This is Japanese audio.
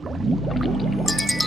you